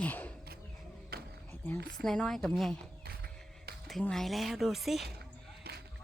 ไงเห็ดหยังน้อยๆกับไงถึงไหนแล้วดูสิ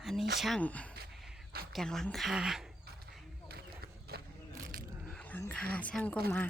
อันนี้ช่างออกจากหลังคา หลังคาช่างก็มา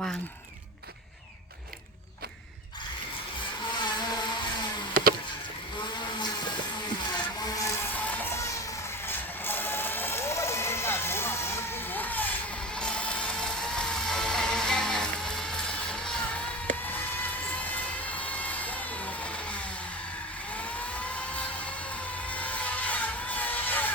วาง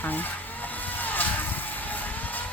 ทั้ง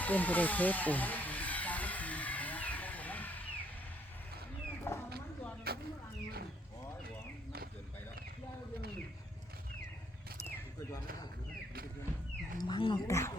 เพื่อนจะได้เทปูนมังนกดาว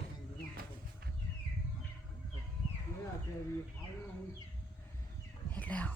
เห็ดแล้ว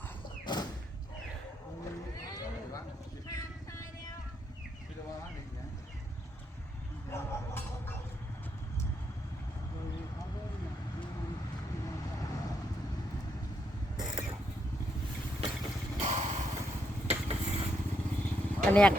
ปลาแดก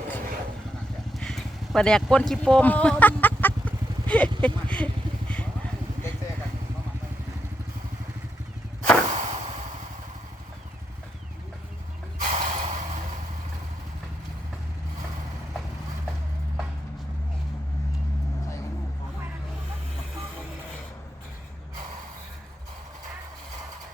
ปลาแดกก้นขี้ปม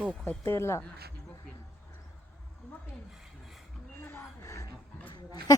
ลูกข่อยตื่นแล้ว ค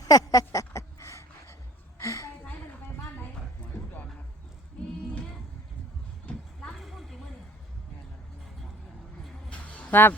รับ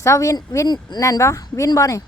เสาวินวินนั่นบ่วินบ่นี่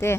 เด้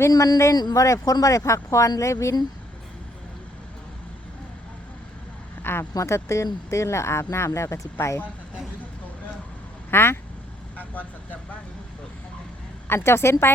วินมันเล่นบ่ได้พ้นบ่ได้พักผ่อนเลยวิน อาบหัวเธอตื่นตื่นแล้วอาบน้ำแล้วก็สิไปฮะอากรสัจจำบ้านนี้เปิดอันเจ้าเซ็นไป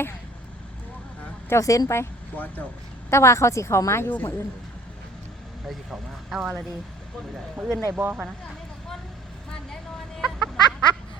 เจ้าเซ็นไปบัวเจ้าแต่ว่าเขาสิเข้ามาอยู่มื้ออื่น ใครที่เขามาเอาอะไรดีไม่ได้มื้ออื่นได้บ่คะนะ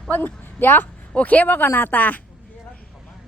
เบิ่งเดี๋ยว โอเคบ่ก่อนหน้าตา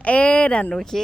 เอ๊ะนั่นโอเค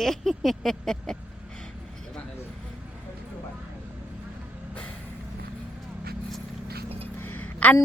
อัน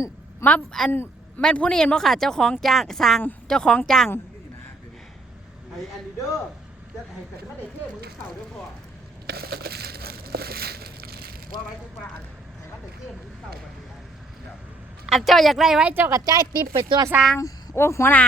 มาอันแม่นผู้นี้เห็นบ่ค่ะ เจ้าของจ้างสร้างเจ้าของจ้าง ไออันดีเดอร์ จะให้กันไม่ได้เท่มือเข่าด้วยพอว่าไว้ทุกว่าอันให้มันได้เท่มือเข่ากันดีอันอันเจ้าอยากได้ไว้เจ้าก็จ่ายติปไปตัวสร้างโอ้หัวหน้า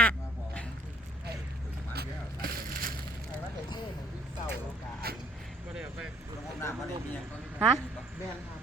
ให้มันได้เท่มือเข่าแล้วกันไม่ได้เอน้ำไม่ได้มีอย่างฮะแบนครับ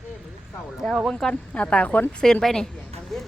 เท่มือเข่าแล้วเดี๋ยวเบิ่งก่อนหน้าตาคนซื่นไปนี่ เสียงทางเว้น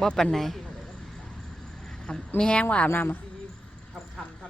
บ่ปานไหน มีแห้งว่าอาบน้ำอะ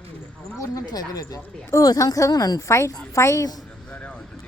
ำทำทำอยู่เดี๋ยวเขาวุ่นน้ำใส่กันเลยสิเออทั้งเทิงนั่นไฟไฟ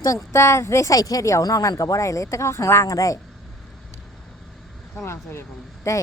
ตั้งแต่ได้ใส่เท่ยเดียวนอกนั้นก็บ่ได้เลย แต่ก็ข้างล่างก็ได้ ข้างล่างใส่เลยผมได้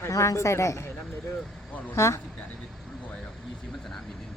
ข้างล่างใส่ได้ให้น้ำในเด้อฮะสิบแปดได้บิดมันบ่อยหรอกยี่สิบมันสนามบินนี่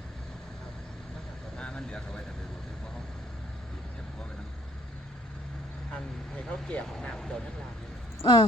อ่ามันเหลือเขาไว้แต่ไปรู้สึกว่าเขาเก็บเขาไว้ทั้งอันให้เขาเกี่ยวของน้ำเดี๋ยวนั่นล่ะเออ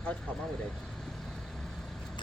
เขาเขามาหมดเลย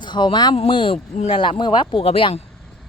เขามามือนั่นล่ะมือว่าปลูกกระเบียง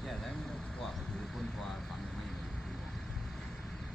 แย่แล้วกว่าคือคนกว่าฟังไม่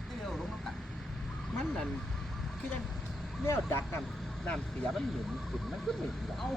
ที่เราลงน้ำกัน มันนั่นคือยังแนวดัก น้ำน้ำเสียมันหนุนขึ้นมันก็หนุนเหรอเอ้า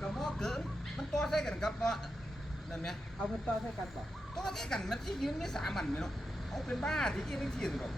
กับว่าเกินมันต่อใส่กันกับว่านั่นไหมเอาเพิ่นต่อใส่กันบ่ต่อใส่กันมันที่ยืนไม่สามันไหมเนาะเอาเป็นบ้าที่ยี่ไม่ที่สุดหรอก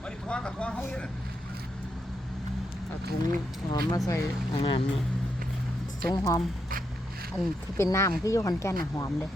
วันนี้ทัวกับทัวเขาเนี่ยเอาถุงหอมมาใส่ทางน้ำนี่สูงหอม อันที่เป็นน้ำที่อยู่ขอนแก่นน่ะหอมเด้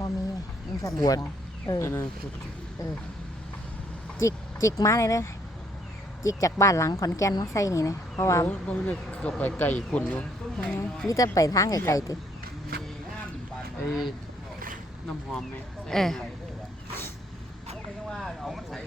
บ่มีอินสันหอมเออ อันนั้นคือเออจิกจิกมาเลยเด้อ จิกจากบ้านหลังขอนแก่นมาใส่นี่นะเพราะว่าโอ้บ่มีก็ไปไก่คุณอยู่อืมนี่จะไปทางไกลๆติไอ้น้ำหอมไหมเออ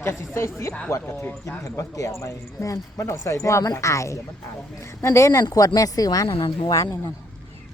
จะสิใส่ซีดขวดก็ถือกินเห็นว่าแก่ไหมแม่นมันต้องใส่เพราะว่ามันอายเสีมันอายนั่นเด้นั่นขวดแม่ซื้อมานั่นนั่นเมื่อวานนี่นั่น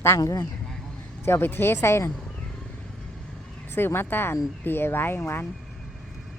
ตั้งอยู่นั่นจะเอาไปเทใส่นั่นซื้อมาตาอัน DIY อย่างวาน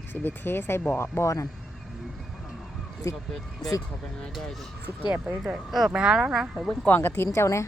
สิไปเทใส่บ่อบ่อนั่น สิก็เป็ดแบสิกเขาไปหาได้ดิสิเก็บไปเรื่อยๆเออไปหาแล้วนะไปเบิ่งกองกระถินเจ้าเนี่ย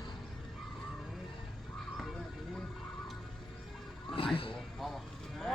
หลายโถพอบ่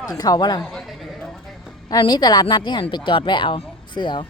กินข้าวบ่ล่ะอันมีตลาดนัดที่หันไปจอดแวะเอา เสื้อเอา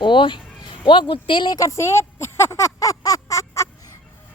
โอ้ยโอ้ยกูติดลิขสิทธิ์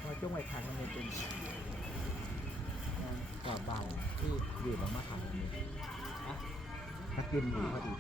มาจ้วงไว้ขังมันเป็นกว่าเบาที่อยู่ลงมาขังมันอะมากินหมูพอดี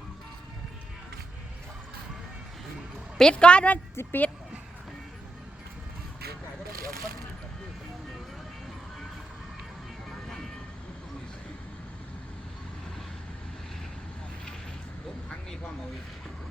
ปิดก่อนมันสิปิดลุกทั้งนี้ความเอาอีก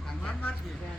ทั้งมัดมัดอีกบ่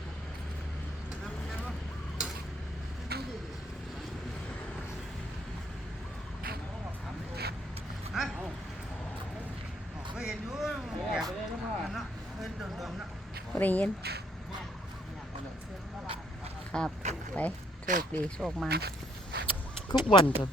ได้ยินไป โชคดีโชคมันทุกวันแต่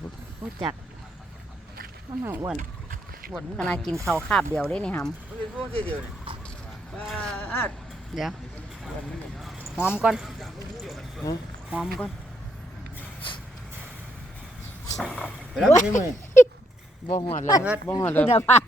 รู้จัก มันหังอ้วนวันขนาดกินข้าวคาบเดียวได้นี่หำเดี๋ยวหอมก่อนหอมก่อนไปแล้วไม่มือบ่หอดแล้วบ่หอดแล้วหน้าผาก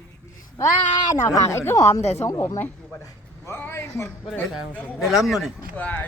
ว้าหน้าผากไอ้ก็หอมแต่ทรงผมไหมบ่ ได้ใช้ของผมได้ล้ำมือนี่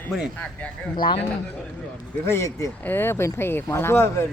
มือนี่ล้เป็นพระเอกดิำเออ เป็นพระเอกหมอเพลราะว่าเป็น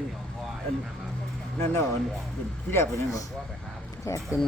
อันนั่นเนาะอันเป็นที่แรกเป็นนั่นบ่ำแต่เป็น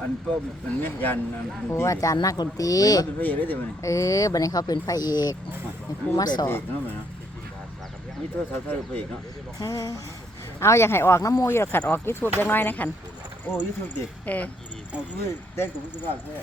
อันป้อมมันเนี่ยยันอันครูอาจารย์นักดนตรีเป็นพระเอกได้แต่มันเออบัดนี้เขาเป็นพระเอกมีครูมาสอน เนาะมันเนาะนี่โทรศัพท์ถ่ายรูปพระเอกเนาะเออเอาอยากให้ออกน้ำมูอยู่ขัดออกยูทูบยังน้อยนะคันโอ้ยูทูบดิเออ เอาคือแต่งตัวผู้สุภาพแท้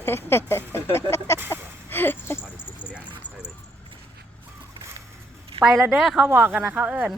ไปและเด้อเขาบอกกันนะเขาเอิญ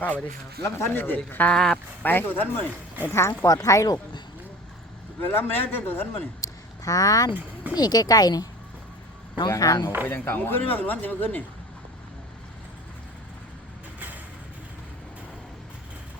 ป้าสวัสดีครับล้ำทันนี่ดิครับ ไปแต่งตัวทันมื้อนี่เดินทางปลอดภัยลูกไปล้ำแล้วแต่งตัวทันมื้อนี่ทาน นี่ใกล้ๆนี่ น้องหันโอ้ยยังเก่ามันขึ้นนี่มากันวันสิมันขึ้นนี่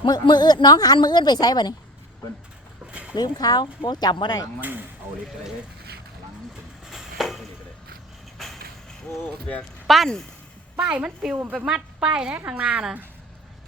มือมืออื่นน้องหันมืออื่นไปใช้บ่นี่ ลืมเขาโบจำบ่ได้หลังมันเอาเล็กอะไรเลยหลังมันเป็นเอาเล็กอะไรโอ้แบกปั้นป้ายมันปิวไปมัดป้ายนะข้างหน้าน่ะ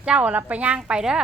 เจ้าเราไปย่างไปเด้อ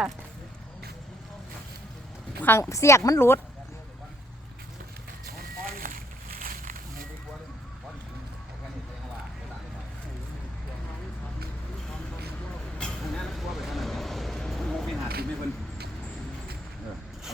ข้างเสียกมันหลุด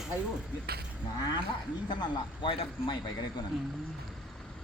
ไทยรู้นี่งานละยิงทำนั่นละปล่อยแต่ไม่ไปก็ได้ตัวนั้น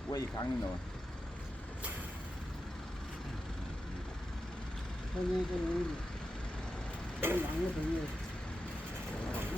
ไว้อีกครั้งหนึงเนาะตรงนี้ตรงนี้หลังตรงนี้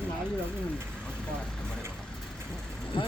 หลายอยู่แล้วนี่เอ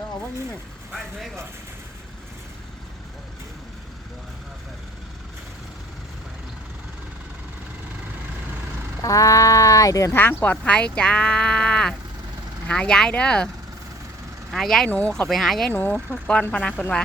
อเอาไว้นี่เนี่ยไปเดินทางปลอดภัยจ้า หายายเด้อหายายหนูเขาไปหายายหนูก่อนพนะคนว่า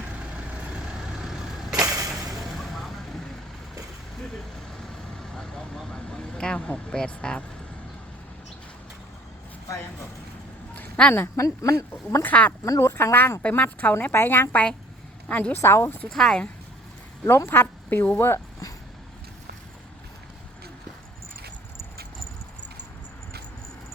เก้าหกแปดสามนั่นน่ะมันมันมันขาดมันหลุดข้างล่างไปมัดเขาเนี่ยไปย่างไป อันยุเสาสุดท้ายล้มพัดปิวเบอร์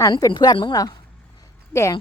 อันเป็นเพื่อนมึงเหรอ แดง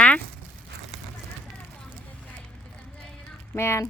ฮะ แมน